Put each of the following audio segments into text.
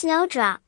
Snowdrop.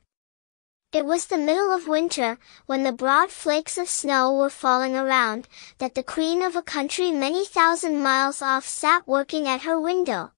It was the middle of winter, when the broad flakes of snow were falling around, that the queen of a country many thousand miles off sat working at her window.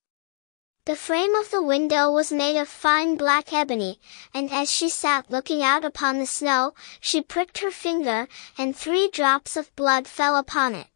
The frame of the window was made of fine black ebony, and as she sat looking out upon the snow, she pricked her finger, and three drops of blood fell upon it.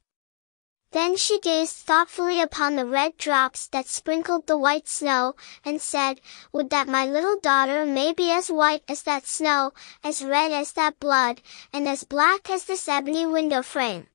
Then she gazed thoughtfully upon the red drops that sprinkled the white snow, and said, Would that my little daughter may be as white as that snow, as red as that blood, and as black as this ebony window frame.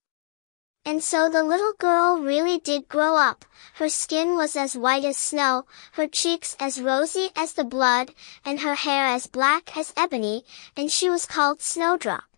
And so the little girl really did grow up, her skin was as white as snow, her cheeks as rosy as the blood, and her hair as black as ebony, and she was called Snowdrop.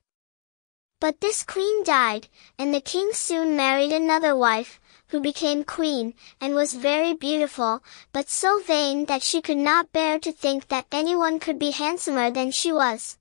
But this queen died, and the king soon married another wife, who became queen, and was very beautiful, but so vain that she could not bear to think that anyone could be handsomer than she was.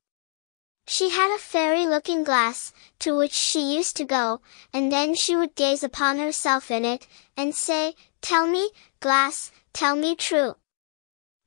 She had a fairy looking glass, to which she used to go, and then she would gaze upon herself in it, and say, Tell me, glass, tell me true.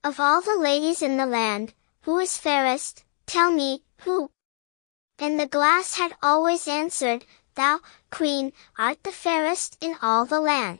Of all the ladies in the land, who is fairest, tell me, who? And the glass had always answered, Thou, queen, art the fairest in all the land.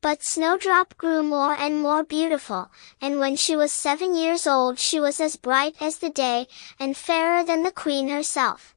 But Snowdrop grew more and more beautiful, and when she was seven years old she was as bright as the day, and fairer than the queen herself.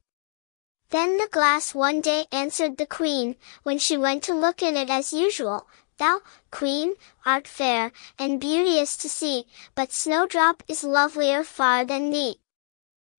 Then the glass one day answered the queen, when she went to look in it as usual, Thou, queen, art fair, and beauteous to see, but Snowdrop is lovelier far than thee.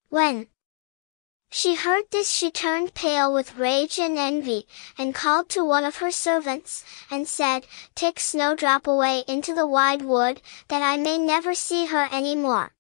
When, she heard this she turned pale with rage and envy, and called to one of her servants, and said, Take Snowdrop away into the wide wood, that I may never see her any more.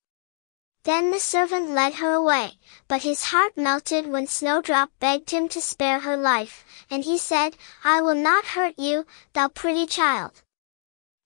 Then the servant led her away, but his heart melted when Snowdrop begged him to spare her life, and he said, I will not hurt you, thou pretty child.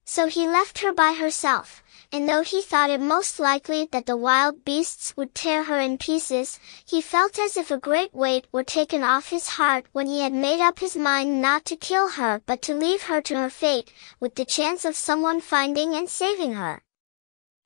So he left her by herself, and though he thought it most likely that the wild beasts would tear her in pieces, he felt as if a great weight were taken off his heart when he had made up his mind not to kill her but to leave her to her fate, with the chance of someone finding and saving her.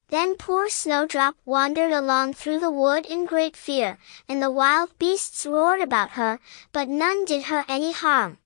Then poor Snowdrop wandered along through the wood in great fear, and the wild beasts roared about her, but none did her any harm.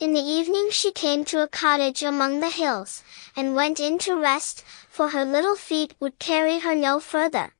In the evening she came to a cottage among the hills, and went in to rest, for her little feet would carry her no further.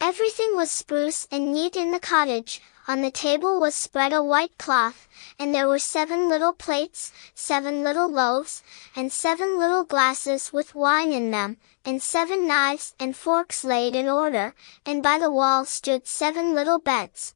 Everything was spruce and neat in the cottage, on the table was spread a white cloth, and there were seven little plates, seven little loaves, and seven little glasses with wine in them, and seven knives and forks laid in order, and by the wall stood seven little beds.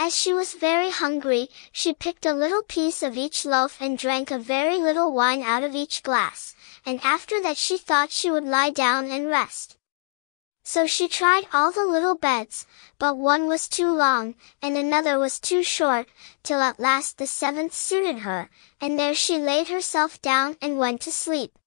As she was very hungry, she picked a little piece of each loaf and drank a very little wine out of each glass, and after that she thought she would lie down and rest. So she tried all the little beds, but one was too long, and another was too short, till at last the seventh suited her, and there she laid herself down and went to sleep.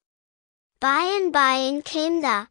By and by in came the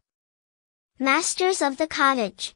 masters of the cottage.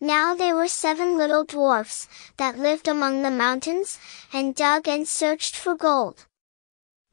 Now there were seven little dwarfs, that lived among the mountains, and dug and searched for gold.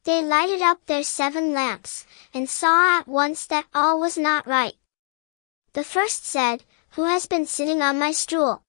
They lighted up their seven lamps, and saw at once that all was not right. The first said, Who has been sitting on my stool?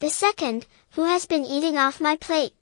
The second, Who has been eating off my plate?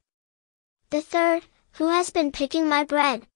The third, Who has been picking my bread?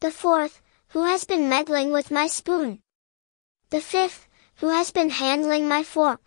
The fourth, Who has been meddling with my spoon? The fifth, Who has been handling my fork?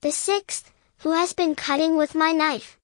The sixth, who has been cutting with my knife.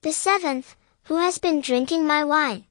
The seventh, who has been drinking my wine.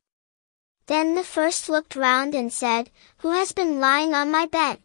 Then the first looked round and said, Who has been lying on my bed?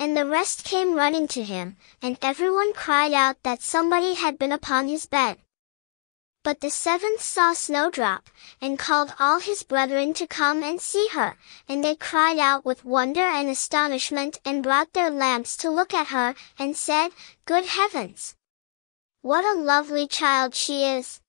And the rest came running to him, and everyone cried out that somebody had been upon his bed. But the seventh saw Snowdrop, and called all his brethren to come and see her, and they cried out with wonder and astonishment and brought their lamps to look at her, and said, Good heavens! What a lovely child she is!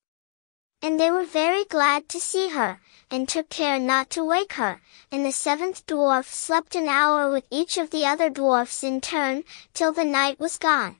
And they were very glad to see her, and took care not to wake her, and the seventh dwarf slept an hour with each of the other dwarfs in turn, till the night was gone.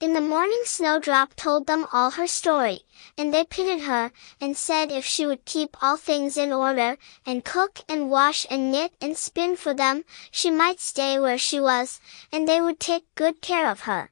In the morning Snowdrop told them all her story, and they pitied her, and said if she would keep all things in order, and cook and wash and knit and spin for them, she might stay where she was, and they would take good care of her.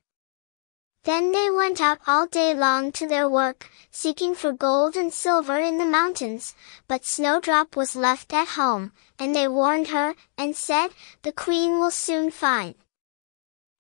Then they went out all day long to their work, seeking for gold and silver in the mountains, but Snowdrop was left at home, and they warned her, and said, the queen will soon find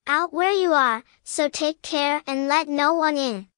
out where you are, so take care and let no one in.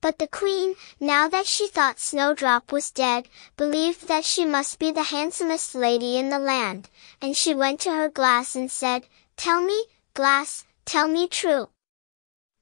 But the queen, now that she thought Snowdrop was dead, believed that she must be the handsomest lady in the land, and she went to her glass and said, Tell me, glass, tell me true.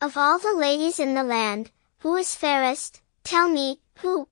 Of all the ladies in the land, who is fairest, tell me, who?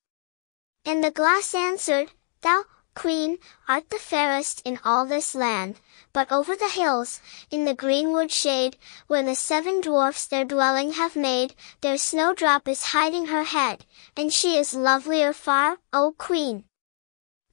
And the glass answered, Thou, queen, art the fairest in all this land, but over the hills, in the greenwood shade, where the seven dwarfs their dwelling have made, their snowdrop is hiding her head, and she is lovelier far, O queen!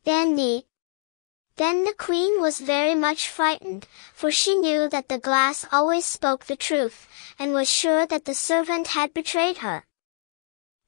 than thee. Then the queen was very much frightened, for she knew that the glass always spoke the truth, and was sure that the servant had betrayed her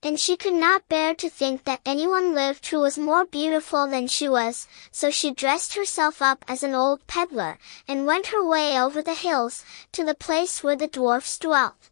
and she could not bear to think that anyone lived who was more beautiful than she was, so she dressed herself up as an old peddler, and went her way over the hills, to the place where the dwarfs dwelt.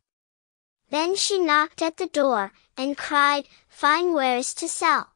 Then she knocked at the door, and cried, Fine wares to sell.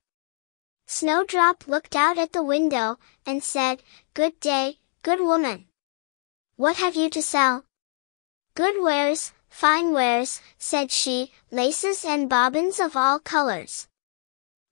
Snowdrop looked out at the window, and said, Good day, good woman. What have you to sell? Good wares, Fine wares, said she, laces and bobbins of all colors.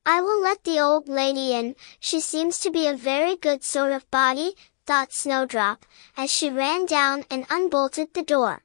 I will let the old lady in, she seems to be a very good sort of body, thought Snowdrop, as she ran down and unbolted the door.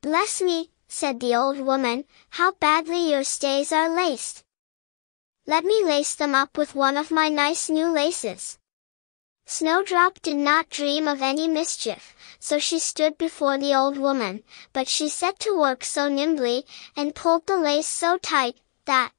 Bless me, said the old woman, how badly your stays are laced. Let me lace them up with one of my nice new laces. Snowdrop did not dream of any mischief, so she stood before the old woman, but she set to work so nimbly, and pulled the lace so tight, that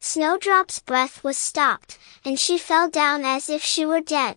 Snowdrop's breath was stopped, and she fell down as if she were dead.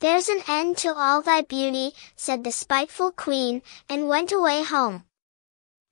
There's an end to all thy beauty, said the spiteful queen, and went away home.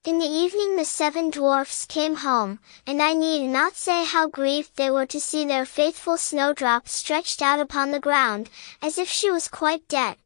In the evening the seven dwarfs came home, and I need not say how grieved they were to see their faithful Snowdrop stretched out upon the ground, as if she was quite dead.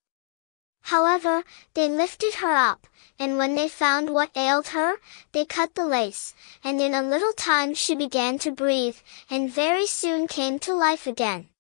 However, they lifted her up, and when they found what ailed her, they cut the lace, and in a little time she began to breathe, and very soon came to life again.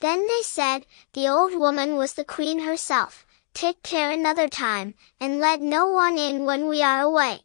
Then they said, the old woman was the queen herself, Take care another time, and let no one in when we are away.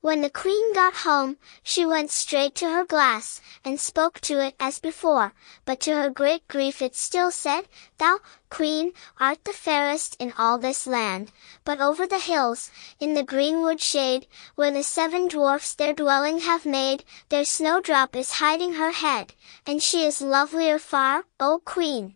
When the queen got home, she went straight to her glass, and spoke to it as before, but to her great grief it still said, Thou, queen, art the fairest in all this land, but over the hills, in the greenwood shade, where the seven dwarfs their dwelling have made, their snowdrop is hiding her head, and she is lovelier far, O queen,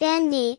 than thee,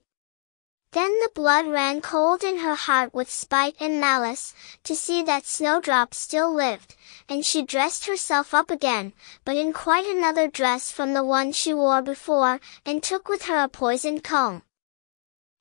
then the blood ran cold in her heart with spite and malice, to see that Snowdrop still lived, and she dressed herself up again, but in quite another dress from the one she wore before, and took with her a poisoned comb.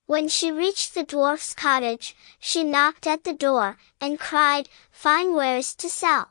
When she reached the dwarf's cottage, she knocked at the door, and cried, Fine wares to sell.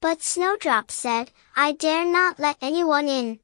But Snowdrop said, I dare not let anyone in.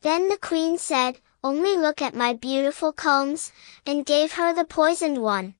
Then the queen said, only look at my beautiful combs, and gave her the poisoned one.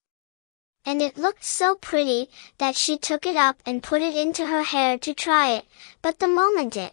And it looked so pretty, that she took it up and put it into her hair to try it, but the moment it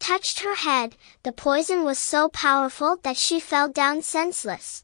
touched her head, the poison was so powerful that she fell down senseless.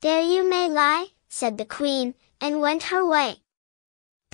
There you may lie, said the queen, and went her way.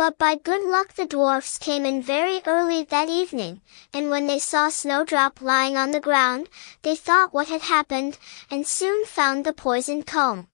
But by good luck the dwarfs came in very early that evening, and when they saw Snowdrop lying on the ground, they thought what had happened, and soon found the poisoned comb.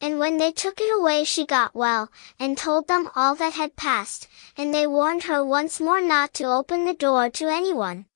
And when they took it away she got well, and told them all that had passed, and they warned her once more not to open the door to anyone.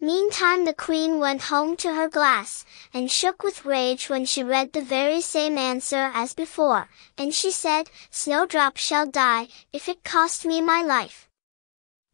Meantime the queen went home to her glass, and shook with rage when she read the very same answer as before, and she said, Snowdrop shall die, if it cost me my life.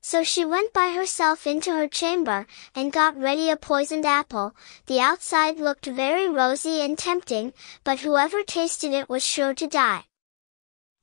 So she went by herself into her chamber, and got ready a poisoned apple, the outside looked very rosy and tempting, but whoever tasted it was sure to die.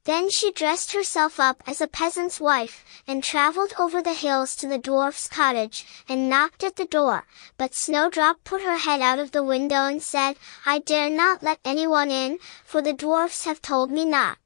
Then she dressed herself up as a peasant's wife, and traveled over the hills to the dwarf's cottage, and knocked at the door, but Snowdrop put her head out of the window and said, I dare not let anyone in, for the dwarfs have told me not.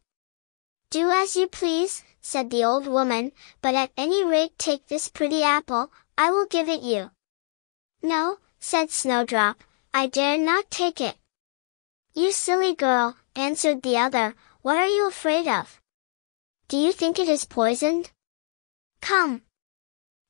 Do as you please, said the old woman, but at any rate take this pretty apple, I will give it you. No, said Snowdrop, I dare not take it. You silly girl, answered the other, what are you afraid of? Do you think it is poisoned? Come.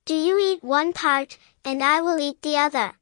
Do you eat one part, and I will eat the other.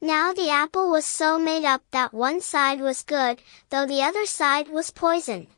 Now the apple was so made up that one side was good, though the other side was poisoned.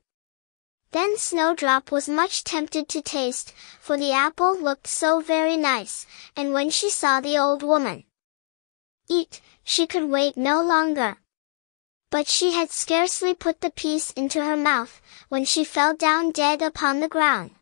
Then Snowdrop was much tempted to taste, for the apple looked so very nice, and when she saw the old woman eat, she could wait no longer. But she had scarcely put the piece into her mouth, when she fell down dead upon the ground.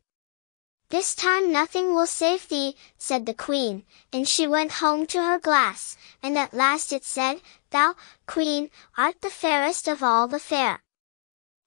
This time nothing will save thee, said the queen, and she went home to her glass, and at last it said, Thou, queen, art the fairest of all the fair.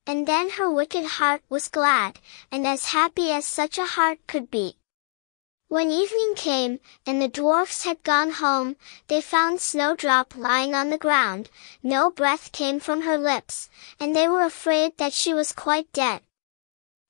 And then her wicked heart was glad, and as happy as such a heart could be. When evening came, and the dwarfs had gone home, they found Snowdrop lying on the ground, no breath came from her lips, and they were afraid that she was quite dead.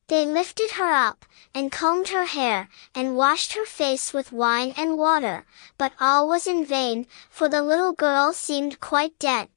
They lifted her up, and combed her hair, and washed her face with wine and water, but all was in vain, for the little girl seemed quite dead.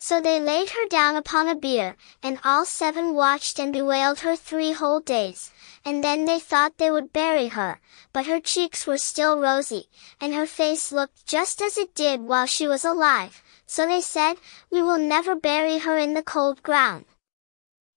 So they laid her down upon a bier, and all seven watched and bewailed her three whole days, and then they thought they would bury her, but her cheeks were still rosy, and her face looked just as it did while she was alive, so they said, We will never bury her in the cold ground.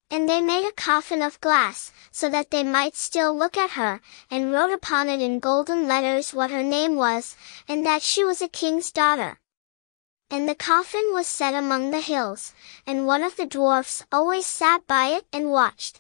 And they made a coffin of glass, so that they might still look at her, and wrote upon it in golden letters what her name was, and that she was a king's daughter and the coffin was set among the hills, and one of the dwarfs always sat by it and watched.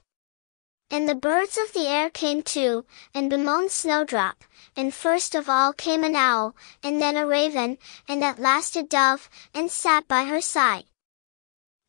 And the birds of the air came too, and bemoaned Snowdrop, and first of all came an owl, and then a raven, and at last a dove, and sat by her side.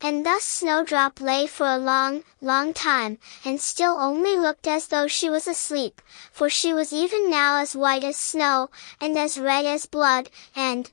And thus Snowdrop lay for a long, long time, and still only looked as though she was asleep, for she was even now as white as snow, and as red as blood, and,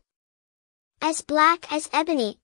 as black as ebony.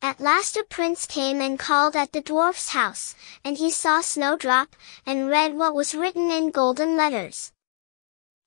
At last a prince came and called at the dwarf's house, and he saw Snowdrop, and read what was written in golden letters.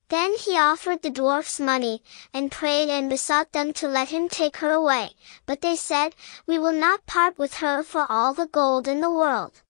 Then he offered the dwarfs money, and prayed and besought them to let him take her away, but they said, We will not part with her for all the gold in the world.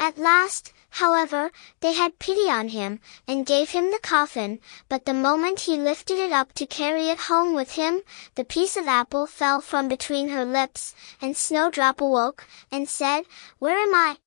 At last, however, they had pity on him, and gave him the coffin, but the moment he lifted it up to carry it home with him, the piece of apple fell from between her lips, and Snowdrop awoke, and said, Where am I?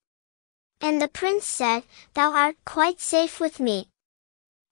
And the prince said, Thou art quite safe with me.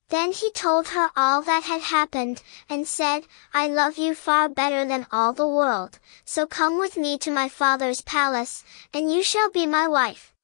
Then he told her all that had happened, and said, I love you far better than all the world, so come with me to my father's palace, and you shall be my wife.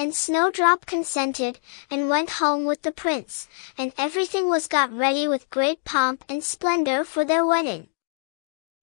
And Snowdrop consented, and went home with the prince, and everything was got ready with great pomp and splendor for their wedding.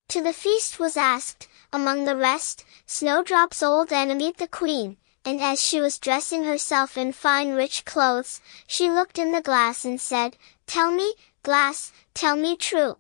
To the feast was asked, among the rest, Snowdrop's old enemy the queen, and as she was dressing herself in fine rich clothes, she looked in the glass and said, Tell me, glass, tell me true.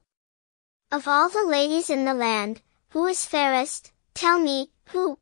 Of all the ladies in the land, who is fairest, tell me, who?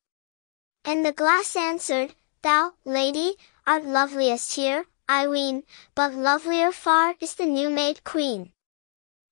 And the glass answered, Thou, lady, art loveliest here, I ween, but lovelier far is the new-made queen.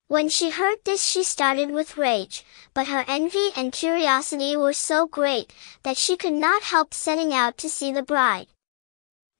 When she heard this she started with rage, but her envy and curiosity were so great, that she could not help setting out to see the bride.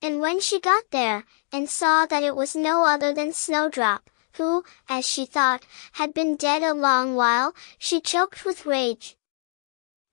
And when she got there, and saw that it was no other than Snowdrop, who, as she thought, had been dead a long while, she choked with rage,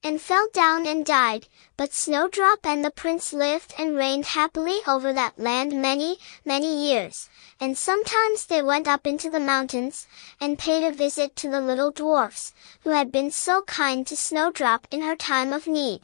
and fell down and died, but Snowdrop and the prince lived and reigned happily over that land many, many years, and sometimes they went up into the mountains, and paid a visit to the little dwarfs, who had been so kind to Snowdrop in her time of need.